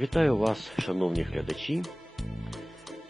Вітаю вас, шановні глядачі.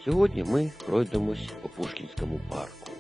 Сьогодні ми пройдемось по Пушкінському парку.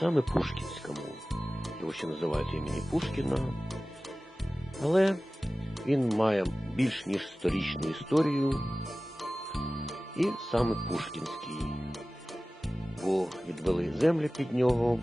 Саме Пушкінському. Його ще називають імені Пушкіна. Але він має більш ніж сторічну історію. І саме Пушкінський. Бо відвели землі під нього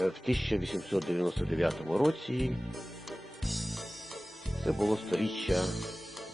е, в 1899 році. Це було сторіччя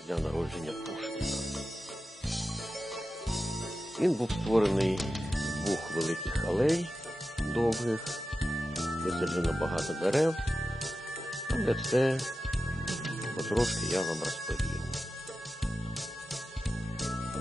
дня народження Пушкіна. Він був створений з двох великих алей довгих, висаджено багато дерев, але все потрошки я вам розповім.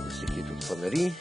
Ось які тут фонарі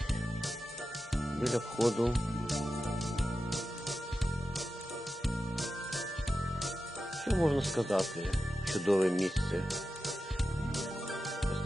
біля входу. Що можна сказати? Чудове місце.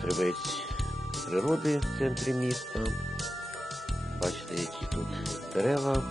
Острівець природи в центрі міста. Бачите, які тут дерева.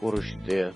Поруч йде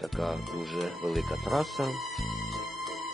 така дуже велика траса,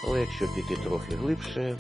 але якщо піти трохи глибше,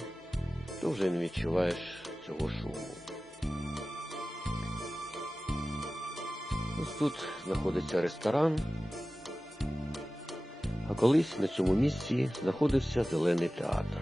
то вже не відчуваєш цього шуму. Ось тут знаходиться ресторан. А колись на цьому місці знаходився зелений театр.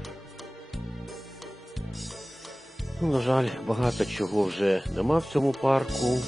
Ну, на жаль, багато чого вже нема в цьому парку.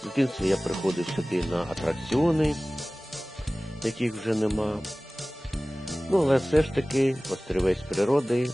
В дитинстві я приходив сюди на атракціони, яких вже нема. Ну, але все ж таки острівець природи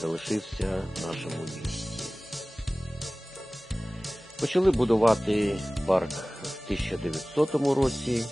залишився в нашому місті. Почали будувати парк в 1900 році.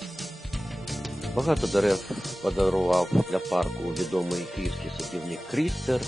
Багато дерев подарував для парку відомий київський садівник Крістер.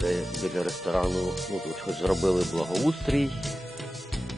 Це біля ресторану, ну тут хоч зробили благоустрій,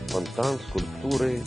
фонтан, скульптури,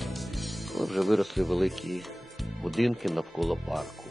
але вже виросли великі будинки навколо парку.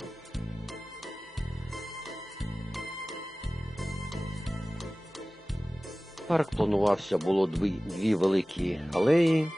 Парк планувався було дві, дві великі алеї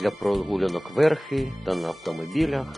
для прогулянок верхи та на автомобілях.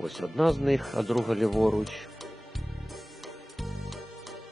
Ось одна з них, а друга ліворуч.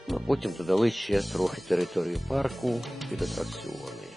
А потім додали ще трохи територію парку під атракціони.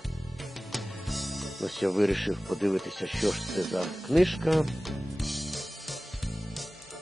Ось я вирішив подивитися, що ж це за книжка.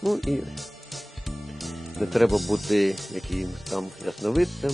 Ну і не треба бути якимось там ясновидцем,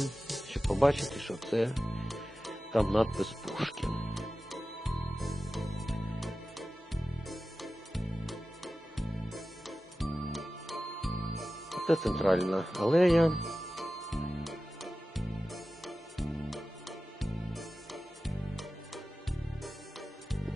щоб побачити, що це там надпис Пушкін. Це центральна алея.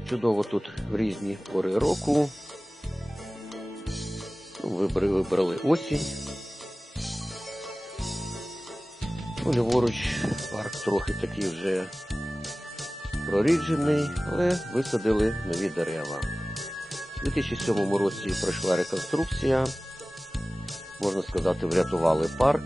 Чудово тут в різні пори року. Ну, Вибрали, вибрали осінь. Ну, ліворуч парк трохи такий вже проріджений, але висадили нові дерева. У 2007 році пройшла реконструкція. Можна сказати, врятували парк.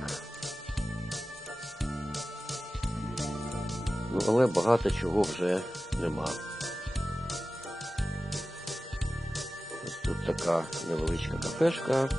Ну, але багато чого вже нема. Ось тут така невеличка кафешка.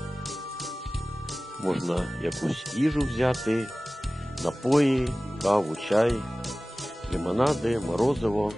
Можна якусь їжу взяти, напої, каву, чай, лимонади, морозиво.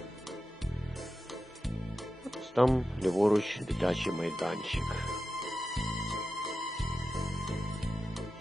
Ось там ліворуч дитячий майданчик.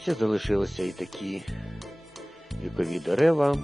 Ще залишилися і такі вікові дерева.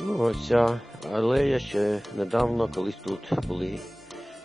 Ну, ось ця алея ще недавно, колись тут були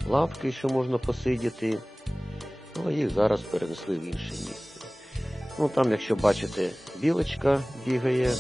лавки, що можна посидіти, але їх зараз перенесли в інше місце. Ну там, якщо бачите, білочка бігає.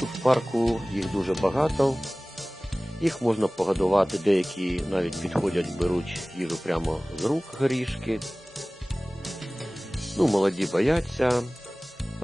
Тут в парку їх дуже багато. Їх можна погодувати, деякі навіть підходять, беруть їжу прямо з рук горішки. Ну, молоді бояться,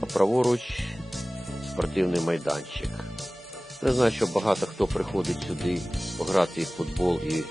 а праворуч спортивний майданчик. Не знаю, що багато хто приходить сюди пограти і футбол і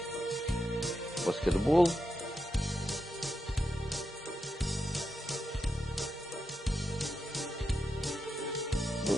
баскетбол.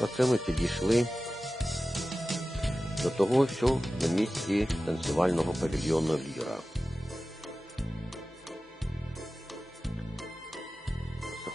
Ну, а це ми підійшли до того, що на місці танцювального павільйону Ліра.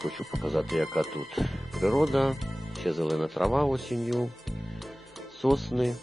Хочу показати, яка тут природа, ще зелена трава осінню, сосни.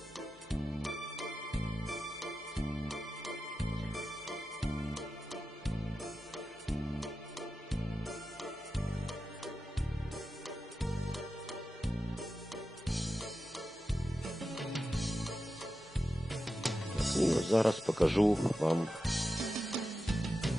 І зараз покажу вам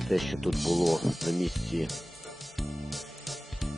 те, що тут було на місці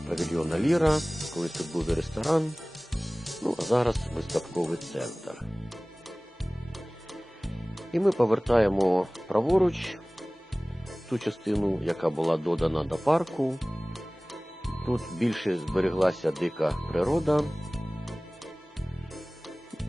павільйона Ліра, колись тут був ресторан, ну а зараз виставковий центр. І ми повертаємо праворуч ту частину, яка була додана до парку. Тут більше збереглася дика природа.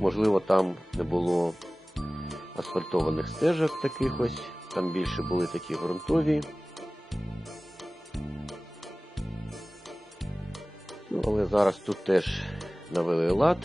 Можливо, там не було асфальтованих стежок таких ось, там більше були такі ґрунтові. Ну, але зараз тут теж навели лад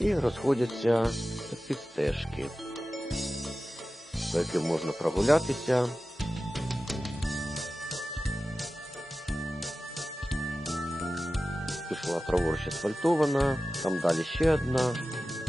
і розходяться такі стежки, по яким можна прогулятися. Пішла праворуч асфальтована, там далі ще одна.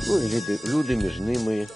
Ну і люди, люди між ними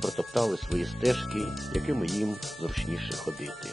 протоптали свої стежки, якими їм зручніше ходити.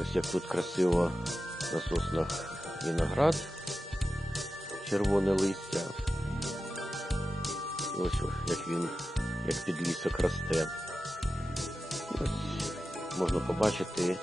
Ось як тут красиво на соснах виноград, червоне листя. Ось як він, як підлісок росте. Ось можна побачити,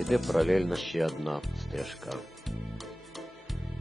іде паралельно ще одна стежка.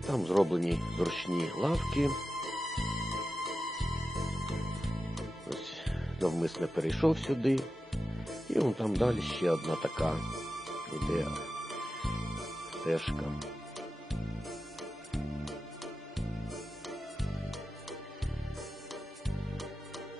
Там зроблені зручні лавки. Ось навмисне перейшов сюди. І вон там далі ще одна така іде стежка.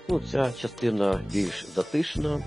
Ну, ця частина більш затишна.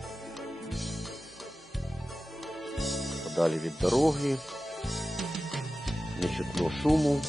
Подалі від дороги не чутно шуму.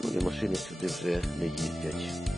Ну і машини сюди вже не їздять.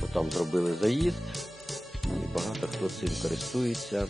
Бо там зробили заїзд, ну, і багато хто цим користується.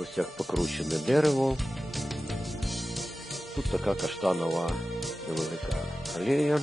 Ось як покручене дерево. Тут така каштанова невелика алея.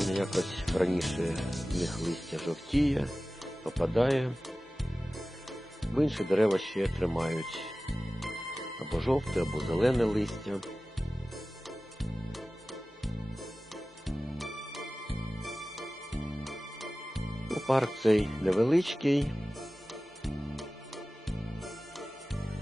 Каштани якось раніше в них листя жовтіє, попадає, бо інші дерева ще тримають або жовте, або зелене листя. Ну, Парк цей невеличкий,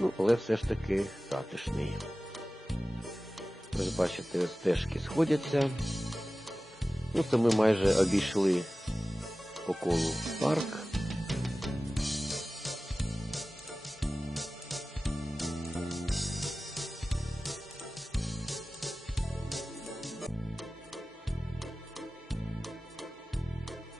ну, але все ж таки затишний. Ви бачите, стежки сходяться. Ну, це ми майже обійшли по колу парк.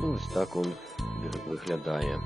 Ну, ось так він виглядає.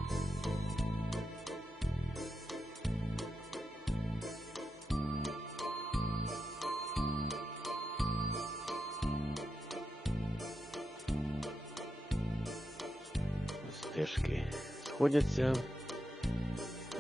Сходяться.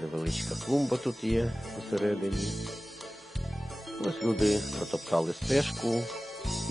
Невеличка клумба тут є посередині. Ось люди протоптали стежку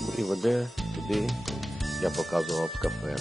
ну, і веде туди, я показував кафе.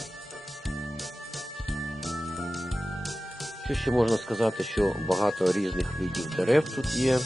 Що ще можна сказати, що багато різних видів дерев тут є.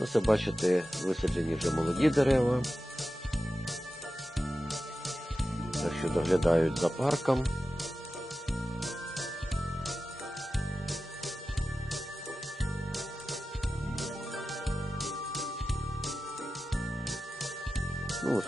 Ну, це бачите, висаджені вже молоді дерева. Так що доглядають за парком.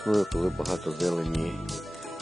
Ну, весною, коли багато зелені,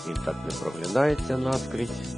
він так не проглядається наскрізь.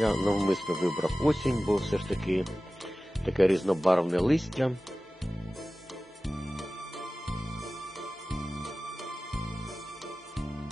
Я навмисно вибрав осінь, бо все ж таки таке різнобарвне листя.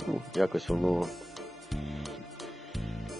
Ну, якось воно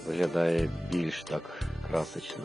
виглядає більш так красочно.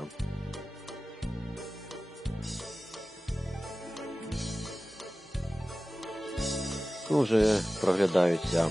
Ну, вже проглядаються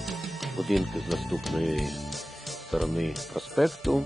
будинки з наступної сторони проспекту.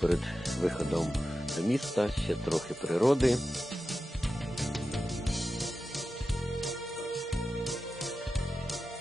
Перед виходом до міста ще трохи природи.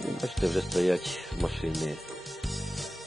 Ну, Бачите, вже стоять машини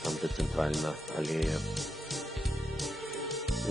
там, де центральна алея.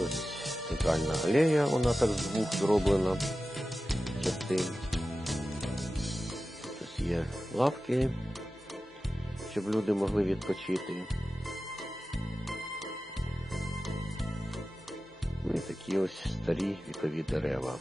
Ось центральна алея, вона так з двох зроблена частин. Тут є лавки, щоб люди могли відпочити. Ну і такі ось старі вікові дерева.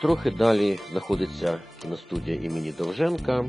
Трохи далі знаходиться кіностудія імені Довженка.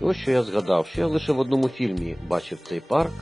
І ось що я згадав, що я лише в одному фільмі бачив цей парк.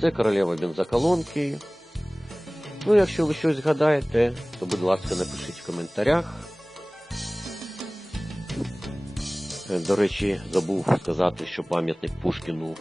Це королева бензоколонки. Ну, якщо ви щось згадаєте, то, будь ласка, напишіть в коментарях. Е, До речі, забув сказати, що пам'ятник Пушкіну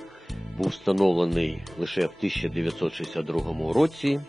був встановлений лише в 1962 році,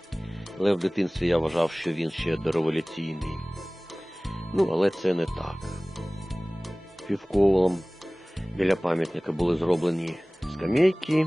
але в дитинстві я вважав, що він ще дореволюційний. Ну, але це не так. Півколом біля пам'ятника були зроблені скамейки.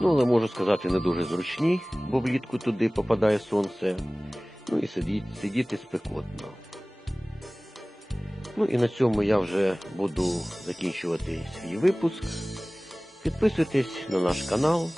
Ну, але можу сказати, не дуже зручні, бо влітку туди попадає сонце. Ну і сидіти, сидіти спекотно. Ну і на цьому я вже буду закінчувати свій випуск. Підписуйтесь на наш канал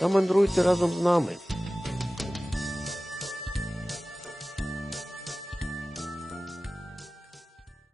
та мандруйте разом з нами.